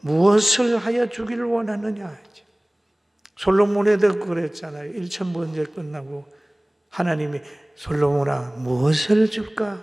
무엇을 하여 주기를 원하느냐. 솔로몬에도 그랬잖아요. 1천 번째 끝나고 하나님이 솔로몬아 무엇을 줄까?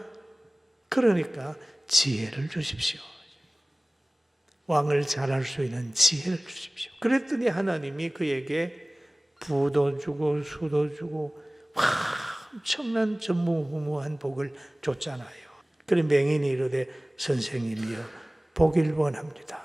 그러니까 지혜를 주십시오. 왕을 잘할 수 있는 지혜를 주십시오. 그랬더니 하나님이 그에게 부도 주고 수도 주고 엄청난 전무후무한 복을 줬잖아요. 그래 맹인이 이르되 선생님이여 보길 원합니다.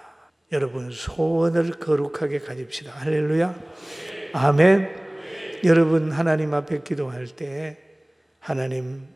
여러분 소원을 거룩하게 가집시다. 할렐루야. 아멘. 여러분 하나님 앞에 기도할 때 하나님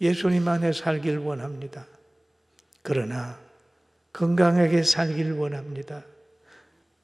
예수님 안에 살길 원합니다. 그러나 건강하게 살길 원합니다.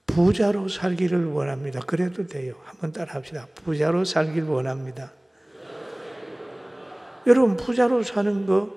부자로 살기를 원합니다. 그래도 돼요. 한번 따라 합시다. 부자로 살길 원합니다. 여러분, 부자로 사는 거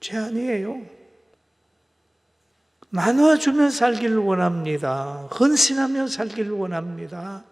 제한이에요. 나눠주면 살기를 원합니다. 헌신하며 살기를 원합니다.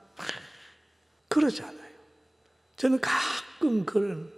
그러잖아요. 저는 가끔 그런,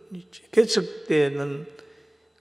개척 때는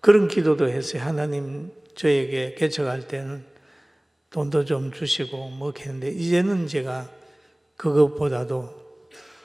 그런 기도도 했어요. 하나님, 저에게 개척할 때는 돈도 좀 주시고 뭐 했는데 이제는 제가 그것보다도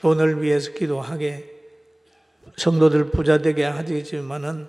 돈을 위해서 기도하게 성도들 부자 되게 하지만은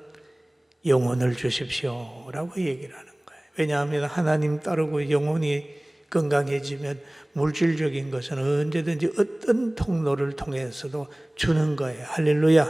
영혼을 주십시오 라고 얘기를 하는. 왜냐하면 하나님 따르고 영혼이 건강해지면 물질적인 것은 언제든지 어떤 통로를 통해서도 주는 거예요. 할렐루야.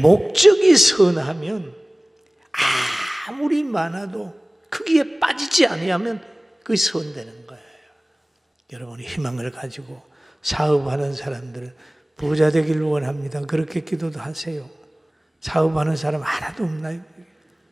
목적이 선하면 아무리 많아도 크기에 빠지지 아니하면 그 선되는 거예요. 여러분이 희망을 가지고 사업하는 사람들은 부자 되기를 원합니다. 그렇게 기도도 하세요. 사업하는 사람 하나도 없나요?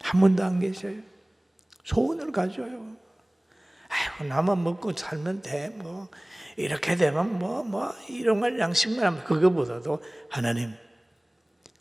한 분도 안 계셔요. 소원을 가져요. 아이고, 나만 먹고 살면 돼. 뭐, 이렇게 되면 뭐, 뭐, 이런 걸 양식만 하면 그거보다도 하나님,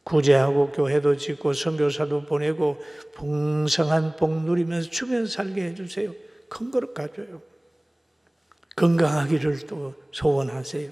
구제하고 교회도 짓고 선교사도 보내고 풍성한 복 누리면서 주변 살게 해주세요. 큰 거를 가져요. 건강하기를 또 소원하세요.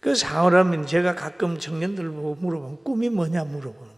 그 사람은 제가 가끔 청년들 보고 물어보면 꿈이 뭐냐 물어보는.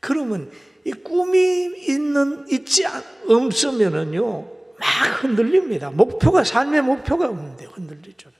그러면 이 꿈이 있는 있지 없으면은요 막 흔들립니다. 목표가 삶의 목표가 없는데 흔들리죠.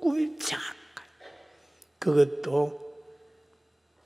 꿈이 쫙 그것도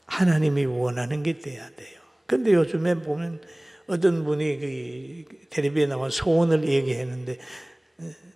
하나님이 원하는 게 돼야 돼요. 근데 요즘에 보면 어떤 분이 그 텔레비에 나와 소원을 얘기했는데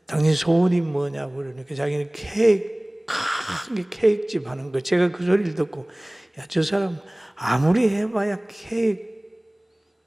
당신 소원이 뭐냐고 그러니까 자기는 케이크 큰 케이크집 하는 거 제가 그 소리를 듣고 야 저 사람 아무리 해봐야 케이크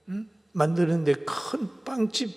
응? 만드는데 큰 빵집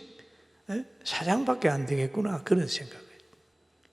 에? 사장밖에 안 되겠구나 그런 생각을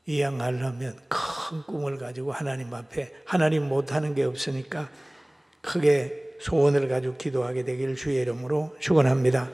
이양하려면 큰 꿈을 가지고 하나님 앞에 하나님 못하는 게 없으니까 크게 소원을 가지고 기도하게 되기를 주의 이름으로 축원합니다.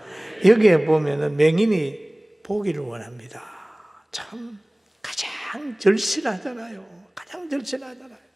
여기에 보면은 맹인이 보기를 원합니다. 참 가장 절실하잖아요. 가장 절실하잖아요.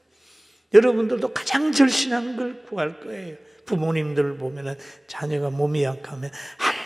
여러분들도 가장 절실한 걸 구할 거예요. 부모님들 보면은 자녀가 몸이 약하면 하나님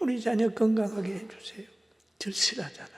우리 자녀 건강하게 해주세요. 절실하잖아요.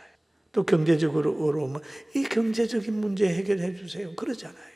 또 경제적으로 어려우면 이 경제적인 문제 해결해 주세요. 그러잖아요.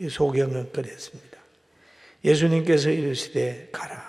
이 소경은 그랬습니다. 예수님께서 이르시되 가라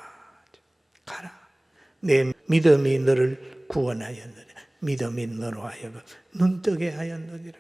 가라 내 믿음이 너를 구원하였느니라 믿음이 너로 하여금 눈뜨게 하였느니라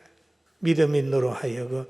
믿음이 너로 하여금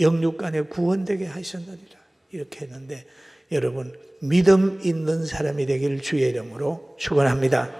영육간에 구원되게 하셨느니라 이렇게 했는데 여러분 믿음 있는 사람이 되기를 주의 이름으로 축원합니다.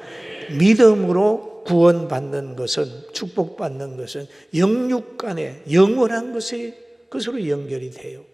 믿음으로 구원받는 것은 축복받는 것은 영육간에 영원한 것이 그것으로 연결이 돼요.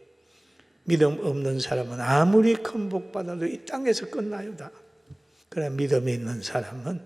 믿음 없는 사람은 아무리 큰 복 받아도 이 땅에서 끝나요 다. 그러나 믿음이 있는 사람은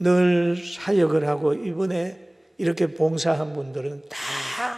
늘 사역을 하고 이번에 이렇게 봉사한 분들은 다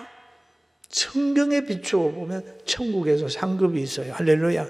성경에 비추어 보면 천국에서 상급이 있어요. 할렐루야.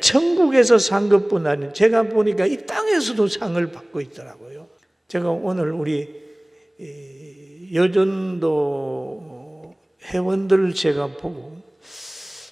천국에서 상급뿐 아니라 제가 보니까 이 땅에서도 상을 받고 있더라고요. 제가 오늘 우리 여전도 회원들을 제가 보고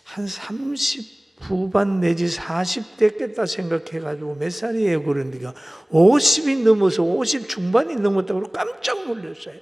한 30 후반 내지 40 됐겠다 생각해가지고 몇 살이에요? 그러니까 50이 넘어서 50 중반이 넘었다고 깜짝 놀랐어요.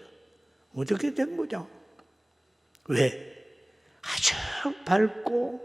어떻게 된 거죠? 왜? 아주 밝고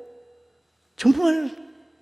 정말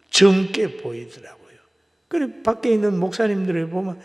젊게 보이더라고요. 그래 밖에 있는 목사님들을 보면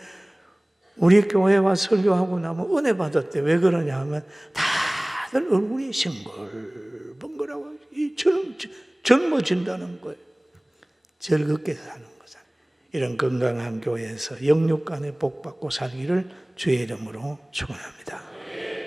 우리 교회 와 설교하고 나면 은혜 받았대. 왜 그러냐 하면 다들 얼굴이 싱글벙글하고 이 젊, 젊어진다는 거예요. 즐겁게 사는 거잖아요. 이런 건강한 교회에서 영육간에 복받고 살기를 주의 이름으로 축원합니다.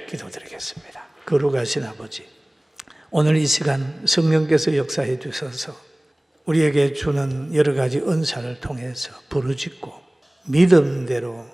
기도드리겠습니다. 거룩하신 아버지, 오늘 이 시간 성령께서 역사해 주셔서 우리에게 주는 여러 가지 은사를 통해서 부르짖고 믿음대로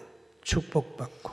축복받고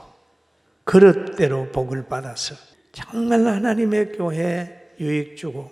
그릇대로 복을 받아서 정말 하나님의 교회 유익 주고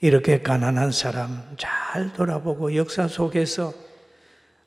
이렇게 가난한 사람 잘 돌아보고 역사 속에서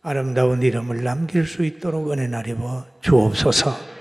아름다운 이름을 남길 수 있도록 은혜 나리워 주옵소서.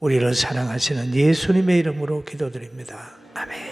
우리를 사랑하시는 예수님의 이름으로 기도드립니다. 아멘.